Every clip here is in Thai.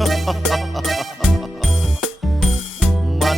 ม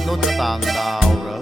นุษย์ต่างดาวเหรอ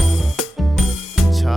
ใช่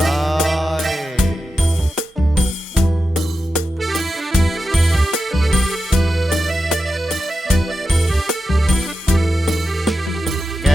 แก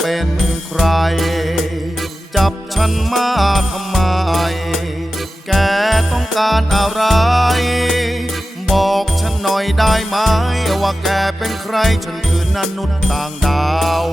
เป็นใคร จับฉันมาทำไม แกต้องการอะไร บอกฉันหน่อยได้ไหม ว่าแกเป็นใครฉันคือมนุษย์ต่างดาว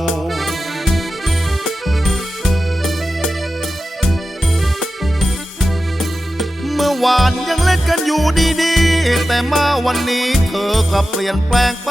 เมื่อวานยังเล่นกันอยู่ดีๆ แต่มาวันนี้เธอกลับเปลี่ยนแปลงไป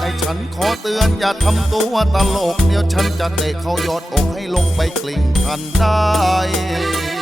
ไอ้ฉันขอเตือนอย่าทำตัวตลก เดี๋ยวฉันจะเตะเขายอดอกให้ลงไปกลิ้งทันได้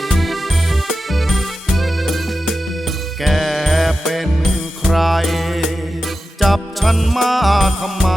ฉันมาทำไม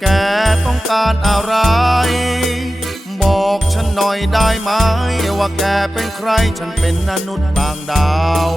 แกต้องการอะไร บอกฉันหน่อยได้ไหม ว่าแกเป็นใครฉันเป็นมนุษย์ต่างดาว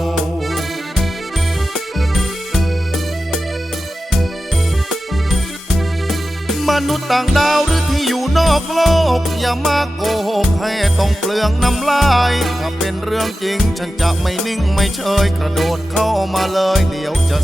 มนุษย์ต่างดาวหรือที่อยู่นอกโลก อย่ามาโกหกให้ต้องเปลืองน้ำลาย ถ้าเป็นเรื่องจริงฉันจะไม่นิ่งไม่เฉยกระโดดเข้ามาเลยเดี๋ยวจะ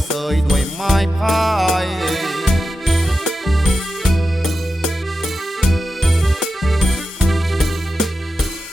เสยด้วยไม้พาย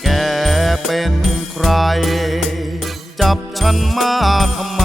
แกเป็นใคร จับฉันมาทำไม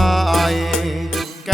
แก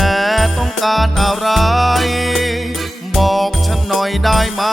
ต้องการอะไร บอกฉันหน่อยได้ไหม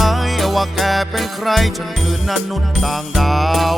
ว่าแกเป็นใคร ฉันคือมนุษย์ต่างดาว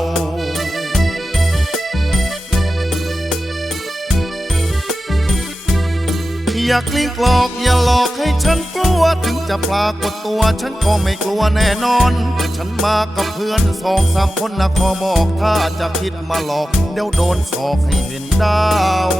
อยากลิ้งกลอกอย่าหลอกให้ฉันกลัว ถึงจะปรากฏตัวฉันก็ไม่กลัวแน่นอน ฉันมากับเพื่อนสองสามคนนะขอบอกถ้าจะคิดมาหลอก เดี๋ยวโดนสอกให้เห็นดาว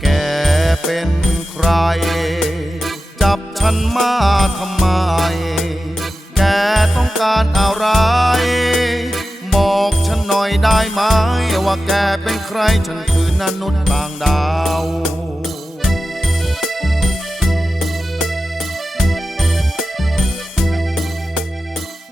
แกเป็นใคร จับฉันมาทำไม แกต้องการอะไร ว่าแกเป็นใครฉันคือมนุษย์ต่างดาว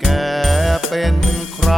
แกเป็นใคร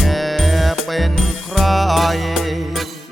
แกเป็นใคร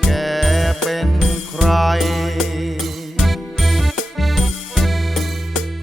แกเป็นใคร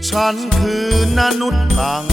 ฉันคือมนุษย์ต่าง